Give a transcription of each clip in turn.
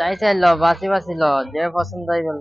চাই চাইলো যে পছন্দ হয়ে গেল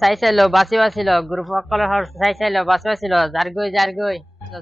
চাই চাইলো বাসি বাসিল গ্রুপ সকলের চাই চাইলো বাসি বাসিল যার গই যার গই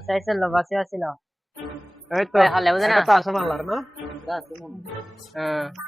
চাই চাইলো তো তো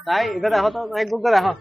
তাই দেখো তো এক দেখো।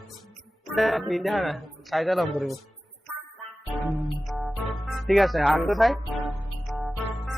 দেখা না করিব ঠিক আছে আর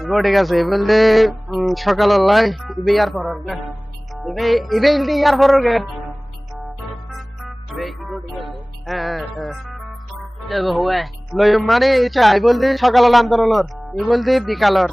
গো ঠিক আছে সকাল লাই ইবে ইয়ার ইবে ইবে ইলদি ইয়ার লই মানে চাই বলতে সকাল আন্দোলন ই বলতে বিকালর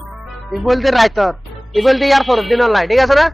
ই বলতে রাইতর ই বলতে ইয়ার পরের দিন লাই ঠিক আছে না?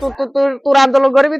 তোর তোর তোর আন্দোলন করবি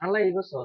আল্লাহ এই বছর।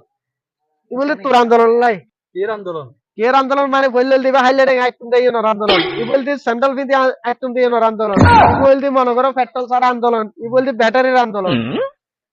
ই বলতে তোর আন্দোলন লাই। এর আন্দোলন? কের আন্দোলন মানে বললে দিবা হাইলে রে আইটুম দেই নর আন্দোলন। ই বলতে স্যান্ডেল পিন্দি আইটুম দেই নর আন্দোলন। ই বলতে মনে করো পেট্রোল ছাড়া আন্দোলন। ই বলতে ব্যাটারির আন্দোলন।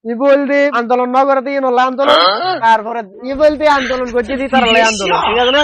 ই বলতে আন্দোলন না করে দিয়ে নলা আন্দোলন। তারপরে ই বলতে আন্দোলন করতে দি তার লাই আন্দোলন ঠিক আছে না?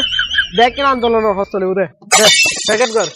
দেখ কেন আন্দোলনের হস্তলে উদে প্যাকেট কর।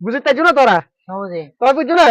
বুঝতে চাইছো না তোরা তোরা বুঝছ না?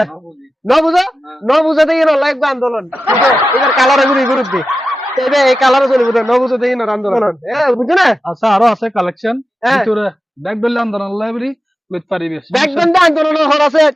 ন বুঝো। ন বুঝাতে ইয়ে নলা একবার আন্দোলন? এবার কালারে ঘুরি ঘুরুতি এবার এই কালারে চলিব না বুঝাতে ইয়ে নর আন্দোলন। হ্যাঁ। বুঝছ না? আচ্ছা আরও আছে কালেকশন হ্যাঁ। ভিতরে ব্যাগ ডলে আন্দোলন লাইব্রেরি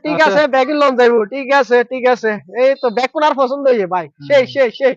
ঠিক আছে। ব্যাগের লন যাইব ঠিক আছে ঠিক আছে। এই তো ব্যাগ কোনার পছন্দ ভাই। সেই সেই সেই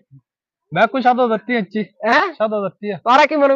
টিয়া তোরা কি মনে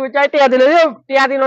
দিলে টিয়া দিন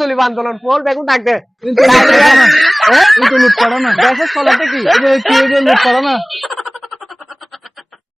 চলিব আন্দোলন পোল ব্যাগ ডাক দে। লুট পাড়া না। লুট পাড়া না। দেশের চলাতে কি? এই যে কি এই যে লুট পাড়া না?